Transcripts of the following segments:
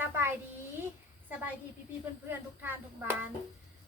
สบายดีสบายดีพี่ๆเพื่อนๆทุกท่านทุกบ้าน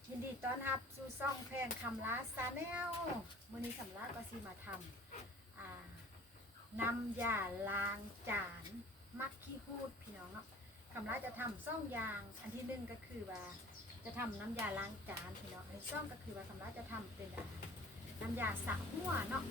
ยินดีต้อนรับสู่ซ่องแพงคำลาซาแนลมื่อนี้คำลาก็สิมาทำอ่านำยาล้างจานมักขี้หูดพี่น้องเนาะคำลาจะทำซ่องยางอันที่หนึ่งก็คือว่าจะทำน้ำยาล้างจานพี่น้องอันซ่องก็คือว่าคำลาจะทำเป็นน้ำยาสระหัวเนาะ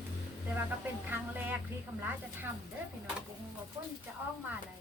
แต่ว่าก็เป็นครั้งแรกที่คำลาจะทำเด้อพี่น้องบุ้งว่าพ้นจะออกมาใน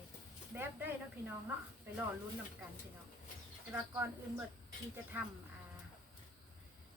แบบได้เนาะพี่น้องเนาะไปรอลุ้นนำกันพี่น้องแต่ว่าก่อนอื่นเมื่อที่จะทำอ่า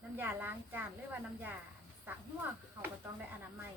น้ำยาล้างจานหรือว่าน้ำยาสระหัวเขาก็ต้องได้อนามัย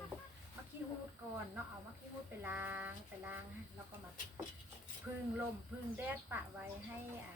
มะขี้หูดก่อนเนาะเอามะขี้หูดไปล้างไปล้างแล้วก็มาพึ่งลมพึ่งแดดปะไว้ให้อ่า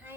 ให้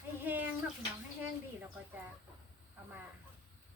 ให้แห้งเนาะพี่น้องให้แห้งดีแล้วก็จะเอามา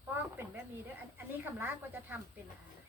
ปอกเป็นแบบนี้เด้ออันอันนี้คำลาก็จะทำเป็นอ่า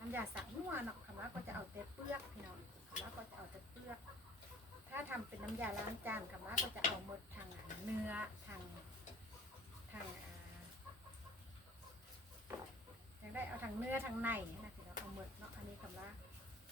น้ำยาสระหัวเนาะคำลาก็จะเอาแต่เปลือกพี่น้องคำลาก็จะเอาแต่เปลือก ถ้าทำเป็นน้ำยาล้างจานค่ะว่าก็จะเอาหมดทางเนื้อทางทางอ่าอยากได้เอาทางเนื้อทางในนะพี่น้องเอาหมดเนาะอันนี้คำว่า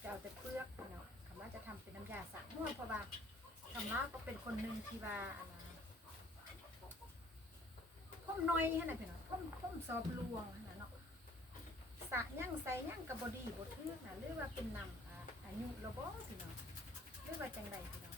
จะเอาแต่เปลือกพี่น้องคำว่าจะทำเป็นน้ำยาสระม่วเพราะว่าคำว่าก็เป็นคนหนึ่งที่ว่าอะไรพ่มน้อยฮะนะพี่น้องพ่มพ่มซอบลวงนะ สะยั่งใส่ย่งกับบดีบดเทือกนะหรือว่าเป็นนำอ่าอายุระบอพี่น้องหรือว่าจังใดพี่น้อง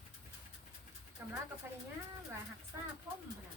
กำลาก็พยายามว่าหักษาพ่มนะ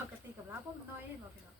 ปกติกำลาพ่มน้อยเนบ่พี่น้อง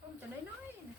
พ่มจะน้อยๆนะ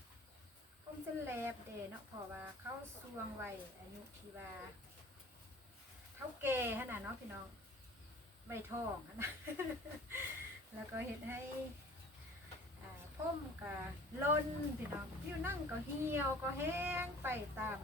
พ่มจะแหลบเดเนาะพราะว่าเข้าสวงวัยอายุที่ว่าเท่าแก่ขนาดเนาะพี่น้องใบทองนะแล้วก็เห็ดให้ มก็ล้นพี่น้องผิวนั่งก็เหี่ยวก็แห้งไปตาม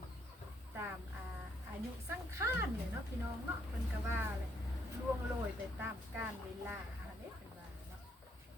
ตามอาอายุสังขารเนี่ยเนาะพี่น้องเนาะเป็นกะว่าเลยล่วงโรยไปตามกาลเวลาอันนี้เป็นว่าเนาะ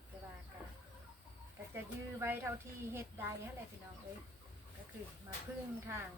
แต่ว่าก็ก็จะยื้อไว้เท่าที่เฮ็ดได้อะไรพี่น้องเอ้ยก็คือมาพึ่งทาง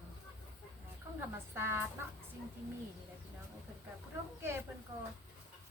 อ่าของธรรมศาสตร์เนาะสิ่งที่มีนี่แหละพี่น้องเอ้ยเพิ่นกับร่มแก่เพิ่นก็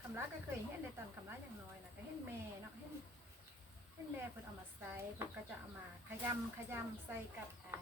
คำลาก็เคยเห็นในตอนคำลาอย่างน้อยนะก็เห็นแม่เนาะเห็น เห็นแม่เพิ่นเอามาใส่เพิ่นก็จะเอามาขยำขยำใส่กับอ่า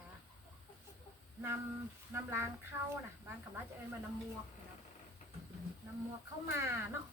นำนำล้างเข้านะบางคำว่าจะเอิ้นว่าน้ำมวกนะน้ำมวกเข้ามาเนาะ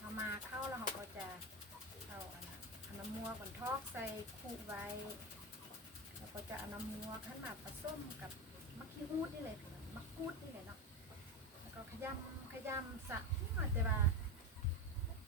เอามาเข้าแล้วเขาก็จะเอาอันนั้นนำมวกมันทอกใส่คู่ไว้แล้วก็จะเอาน้ำมวกขึ้นมาผสมกับมะขี้หูดนี่เลยมะกรูดนี่เลยเนาะแล้วก็ขยำขยำสะแต่ว่า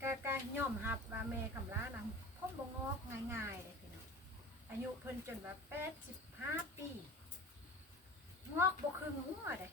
กากาย่อมรับว่าแม่คำล้านะ มบงอกง่ายๆเลยพี่น้องอายุเพิ่นจนแบบแปดสิบห้าปี งอกบกครึ่งหัวเลย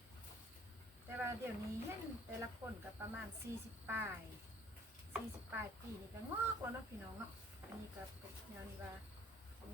แต่ว่าเดี๋ยวนี้เห็นแต่ละคนก็ประมาณ 40ปลาย40ปลายปีนี่ก็งอกแล้วเนาะพี่น้องเนาะอันนี้ก็เป็นแนวนี้ว่า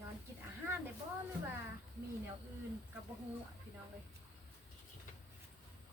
ย้อนกินอาหารได้บ่หรือว่ามีแนวอื่นกับบ่ฮู้อพี่น้องเลย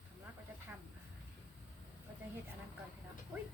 คำว่าก็จะทำก็จะเฮ็ดอันนั้นก่อนพี่น้องอุ้ย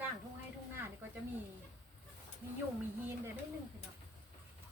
กลางทุ่งให้ทุ่งหน้านี่ก็จะมี มียุงมีฮีนเด้ได้หนึ่งพี่น้อง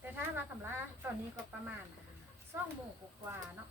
แต่ถ้ามาคำลาตอนนี้ก็ประมาณสองโมงกว่าเนาะ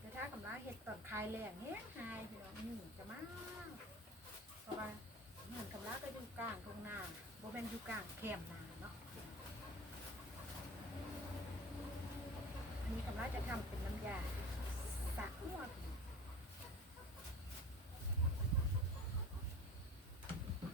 แต่ถ้าคำลาเห็ดตอนคลายแรงเฮ้ยหายพี่น้องนี่จะมากเพราะว่าเหมือนคำลาก็อยู่กลางทุ่งหน้าโบเป็นอยู่กลางแคมนาเนาะอันนี้คำลาจะทำเป็นน้ำยาสระหัว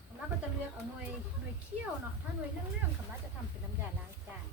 คำ เลือกเอาหน่วยหน่วยเขี้ยวเนาะถ้าหน่วยเรื่องๆคำลาจะทำเป็นน้ำยาล้างจาน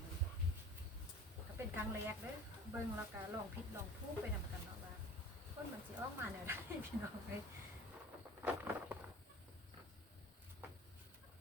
ก็เป็นครั้งแรกเด้อเบิ่งแล้วก็ลองผิดลองถูกไปนำกันเนาะว่าคนมันสิออกมาแนวใดพี่น้องเอ้ย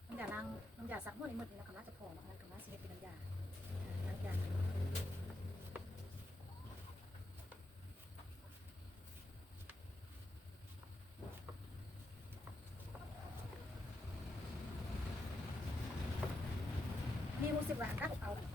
น้ำยาล้างน้ำยาซักหมดนี่หมดนี่นะคำน่าจะพอเนาะคำน่าสิเฮ็ดเป็นน้ำยาน้ำยามีรู้สึกว่าก้าวเ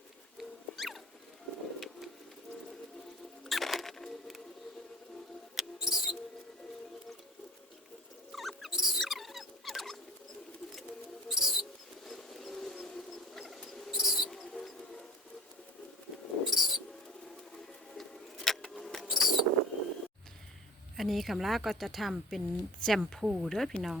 อันนี้คำลาก็จะทำเป็นแชมพูเด้อพี่น้อง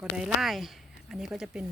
ก็ได้ไล่อันนี้ก็จะเป็น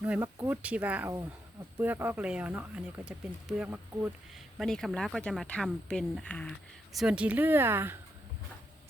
หน่วยมะกรูดที่ว่าเอาเอาเปลือกออกแล้วเนาะ อันนี้ก็จะเป็นเปลือกมะกรูด วันนี้คำลาก็จะมาทำเป็นอ่าส่วนที่เลือ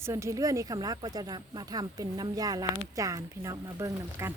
ส่วนที่เลือนี้คำลาก็จะมาทำเป็นน้ำยาล้างจานพี่น้องมาเบิ่งนำกัน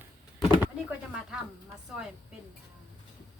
อันนี้ก็จะมาทำมาซอยเป็น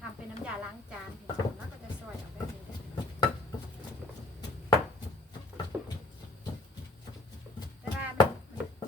ทำเป็นน้ำยาล้างจานพี่น้องแล้วก็จะซอยเอาแบบนี้ได้อแต่ว่ามัน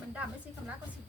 มันมัน ดำ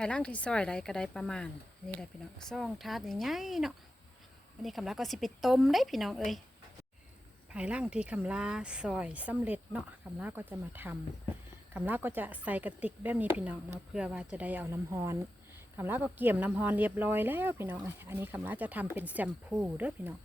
ายล่างที่ซอยไรก็ได้ประมาณ นี่แหละพี่น้องซองทาดใหญ่ๆเนาะอันนี้คำลาก็สิไปต้มได้พี่น้องเอ้ยภายล่างที่คำลาซอยสำเร็จเนาะคำลาก็จะมาทำคำลาก็จะใส่กระติกแบบนี้พี่น้องเนาะเพื่อว่าจะได้เอาน้ำฮอนคำลาก็เกี่ยมน้ำฮอนเรียบร้อยแล้วพี่น้องอันนี้คำลาจะทำเป็นแชมพูเด้อพี่น้อง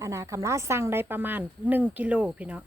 อันนาคำลาสั่งได้ประมาณ1กิโลพี่น้อง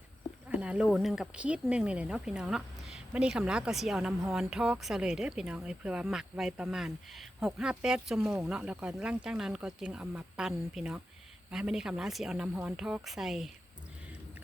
อันนะโลหนึ่งกับขีดหนึ่งนี่แหละเนาะพี่น้องเนาะวันนี้คำลาก็สิเอาน้ำฮอนทอกซะเลยเด้อพี่น้องเอ้ยเพื่อว่าหมักไว้ประมาณหกห้าแปดชั่วโมงเนาะแล้วก็หลังจากนั้นก็จึงเอามาปั่นพี่น้องไปวันนี้คำลาสิเอาน้ำฮอนทอกใส่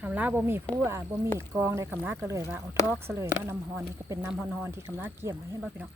คำลาบ่มีผู้อ่าบ่มีกองในคำลาก็เลยว่าเอาทอกซะเลยว่าน้ำฮอนนี่ก็เป็นน้ำฮอนๆที่คำลาเกี่ยมไว้ให้บ่พี่น้อง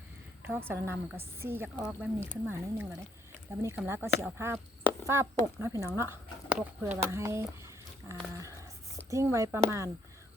ทอกสารนำมันก็ซีอยากออกแบบนี้ขึ้นมานิดนึงแล้วเด้แล้ววันนี้คำลาก็สิเอาผ้าฝ้าปกเนาะพี่น้องเนาะปกเพื่อว่าให้อ่า ทิ้งไว้ประมาณ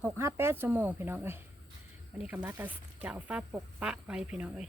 หกห้าแปดชั่วโมงพี่น้องเอ้ยวันนี้คำลาก็จะเอาฝ้าปกปะไว้พี่น้องเอ้ย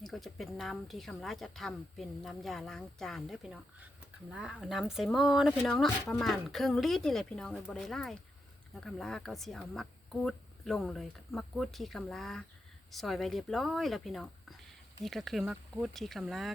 นี่ก็จะเป็นน้ำที่คำลาจะทำเป็นน้ำยาล้างจานด้อพี่น้องคำลาเอาน้ำใส่หม้อนะพี่น้องเนาะประมาณครึ่งลิตรนี่แหละพี่น้องเอ้ยบได้ไล่แล้วคำลาก็สิเอามักกูดลงเลยมักกูดที่คำลาซอยไว้เรียบร้อยแล้วพี่น้องนี่ก็คือมักกูดที่คำลา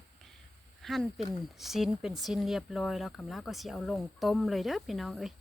หั่นเป็นชิ้นเป็นชิ้นเรียบร้อยแล้วคำลาก็สิเอาลงต้มเลยเด้อพี่น้องเอ้ย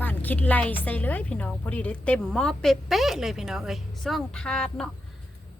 ป่านคิดไล่ใส่เลยพี่น้อง พอดีได้เต็มหม้อเป๊ะๆเลยพี่น้องเอ้ยซ่องถาดเนาะ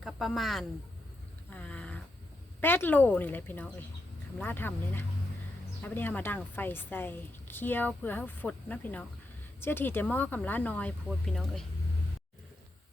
ก็ประมาณแปดโลนี่แหละพี่น้องเอ้ยคำลาทำนี่นะแล้ววันนี้อามาดังไฟใส่เคี่ยวเพื่อให้ฝดนะพี่น้องเชื่อทีแต่หม้อคำลาน้อยโพดพี่น้องเอ้ย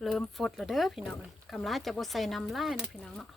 เริ่มฝดแล้วเด้อพี่น้องเอ้ยคำลาจะบดใส่น้ำลายนะพี่น้องเนาะ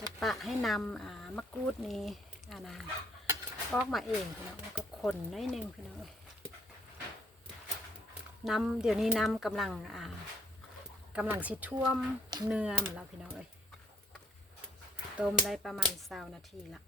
จะปะให้นำมะกรูดนี้อานาออกมาเองพี่น้องแล้วก็คนน้อยหนึงพี่น้องเอ้ย น้ำเดี๋ยวนี้น้ำกำลังอ่ากำลังสิท่วมเนื้อเหมดแล้วพี่น้องเอ้ยต้มได้ประมาณสานาทีละ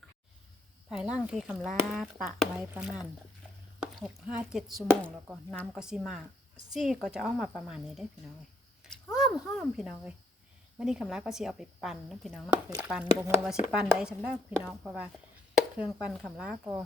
ภายล่างที่คำลาปะไว้ประมาณหกห้าเจ็ดชั่วโมงแล้วก็น้ำก็สิมาซี่ก็จะออกมาประมาณนี้ได้พี่น้องเอ้ยหอมหอมพี่น้องเอ้ยวันนี้คำรักก็สิเอาไปปั่นนะพี่น้องเนาะไปปั่นบ่ฮู้ว่าสิปั่นได้สำหรับพี่น้องเพราะว่าเครื่องปั่นคำรักก็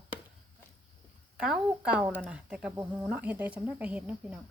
เก่าเก่าแล้วนะแต่ก็บ่ฮู้เนาะเฮ็ดได้สำหรับก็เฮ็ดเนาะพี่น้อง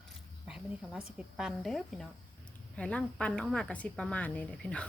ไปวันนี้คำรักสิไปปั่นเด้อพี่น้องภายหล่างปั่นออกมาก็สิประมาณนี้แหละพี่น้อง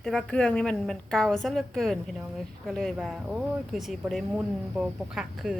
แต่ว่าเครื่องนี่มันมันเก่าซะเหลือเกินพี่น้องเลยก็เลยว่า โอ้ยคือสิบ่ได้มุนบ่บ่คักคือ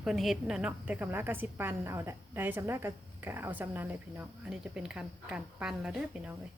เพิ่นเฮ็ดน่ะเนาะแต่คำรักก็สิปันเอาได้ได้สำหรับก็ก็เอาสำนันเลยพี่น้อง อันนี้จะเป็นการการปันแล้วเด้อพี่น้องเอ้ย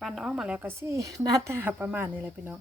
ปั้นออกมาแล้วก็สิหน้าตาประมาณนี้แหละพี่น้อง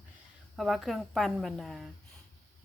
เพราะว่าเครื่องปั้นมันอะ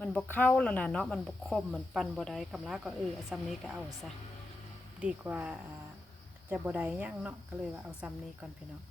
มันบกเข้าแล้วนะเนาะมันบกคมมันปันบ่ได้กำลาก็เอออซ้ำนี้ก็เอาซะดีกว่าจะบ่ได้ยังเนาะก็เลยว่าเอาซ้ำนี้ก่อนพี่น้อง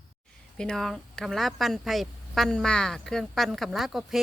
พี่น้องคำลาปั้นไผ่ปั้นมาเครื่องปั้นคำลาก็เพ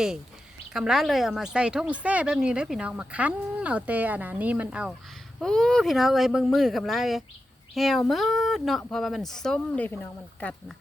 คำลาเลยเอามาใส่ท่งแซ่แบบนี้เลยพี่น้องมาคั้นเอาแต่อันนั้นนี่มันเอาโอ้พี่น้องเอ้ยเบิ่งมือคำลาเอ้ยแหวหมดเนาะเพราะว่ามันส้มเลยพี่น้องมันกัดนะ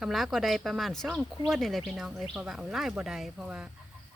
กำลาก็ได้ประมาณสองขวดนี่เลยพี่น้องเอ้ยเพราะว่าเอาไล่บ่ได้เพราะว่า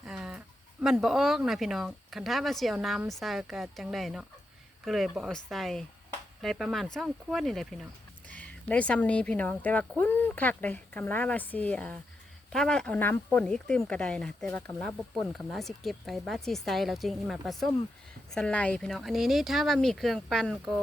อ่า มันบ่ออกนะพี่น้องคันท้าว่าสิเอาน้ำใส่ก็จังได้เนาะก็เลยบ่เอาใส่ได้ประมาณสองขวดนี่เลยพี่น้องได้ซ้ำนี้พี่น้อง แต่ว่าคุ้นคักเลยกำลาว่าสิอ่าถ้าว่าเอาน้ำป่นอีกตื้มก็ได้นะแต่ว่ากำลาบ่ป่นกำลาสิเก็บไปบาดสิใส่แล้วจึงอีมาผสมสไลด์พี่น้อง อันนี้นี่ถ้าว่ามีเครื่องปั่นก็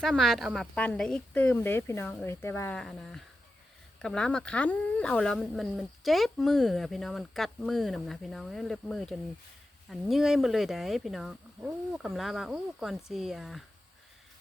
สามารถเอามาปั่นได้อีกตื้มเด้พี่น้องเอ้ยแต่ว่าอันน่ะ กำลังมาคั้นเอาแล้วมันมันมันเจ็บมืออะพี่น้องมันกัดมือนำนะพี่น้องเล็บมือจนอันเยื่อยหมดเลยได้พี่น้องโอ้กำลังว่าโอ้ก่อนสีอะ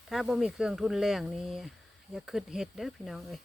ถ้าบ่มีเครื่องทุนแรงนี่อย่าขึ้นเห็ดเด้อพี่น้องเอ้ย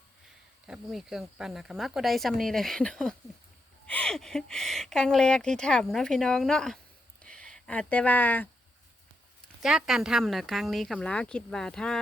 ถ้าบ่มีเครื่องปั่นนะกำลังก็ได้ซ้ำนี้เลยพี่น้องครั้งแรกที่ทำเนาะพี่น้องเนาะอ่าแต่ว่าจากการทำนะครั้งนี้คำลาคิดว่าถ้า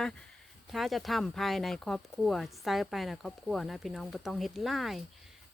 ถ้าจะทำภายในครอบครัวใส่ไปในครอบครัวนะพี่น้องบ่ต้องเฮ็ดลาย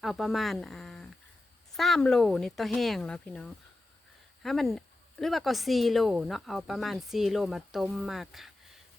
เอาประมาณอ่าสามโลนี่ต่อแห้งแล้วพี่น้องถ้ามันหรือว่าก็สี่โลเนาะเอาประมาณสี่โลมาต้มมา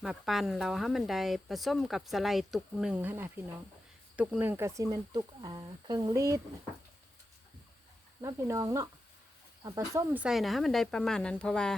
มาปั่นเราให้มันได้ผสมกับสไลด์ตุกหนึ่งนะพี่น้อง ตุกหนึ่งก็สิแมันตุกอ่าเครื่องรีดเนาะพี่น้องเนาะเอาผสมใส่นะให้มันได้ประมาณนั้นเพราะว่า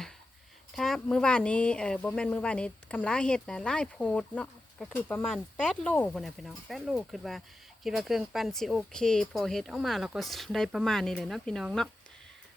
ถ้ามื้อวานนี้เออบ่แม่นมื้อวานนี้คำลาเฮ็ดนะหลายโพดเนาะก็คือประมาณ8โลพุ่นน่ะพี่น้อง8โลคิดว่าคิดว่าเครื่องปั่นสิโอเค พอเฮ็ดออกมาแล้วก็ได้ประมาณนี้เลยเนาะพี่น้องเนาะ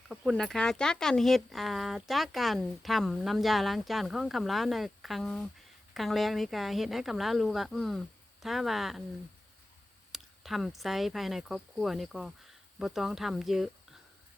ขอบคุณนะคะ จากการเฮ็ดอ่าจากการทำน้ำยาล้างจานของคำลาในครั้งครั้งแรกนี่ก็เฮ็ดให้คำลารู้ว่า อืมถ้าว่าอันทำใจภายในครอบครัวนี่ก็บ่ต้องทำเยอะ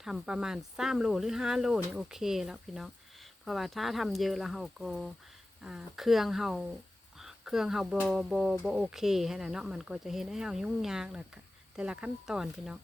ทำประมาณ3โลหรือ5โลนี่โอเคแล้วพี่น้อง ราะว่าถ้าทำเยอะแล้วเราก็เครื่องเราเครื่องเราบอบอบโอเคให้นะเนาะมันก็จะเห็นให้เรายุ่งยากนะแต่ละขั้นตอนพี่น้อง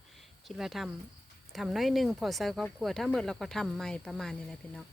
คิดว่าทำทำน้อยนึงพอใส่ครอบครัวถ้าเมื่อเราก็ทำใหม่ประมาณนี้แหละพี่น้อง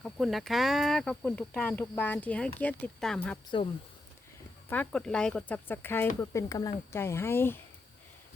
ขอบคุณนะคะขอบคุณทุกท่านทุกบ้านที่ให้เกียรติติดตามรับชมฝากกดไลค์กด subscribe เพื่อเป็นกำลังใจให้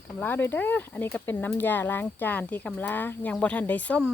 คำลาด้วยเด้ออันนี้ก็เป็นน้ำยาล้างจานที่คำลายังบ่ทันได้ส้ม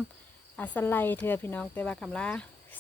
อาสไลเธอพี่น้องแต่ว่าคำลา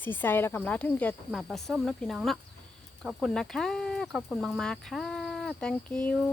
สีใสแล้วคำลาถึงจะหมาผสมเนาะพี่น้องเนาะขอบคุณนะคะ ขอบคุณมากๆค่ะ thank you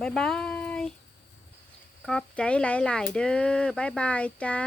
บายบายขอบใจหลาย ๆ เด้อบายบายจ้า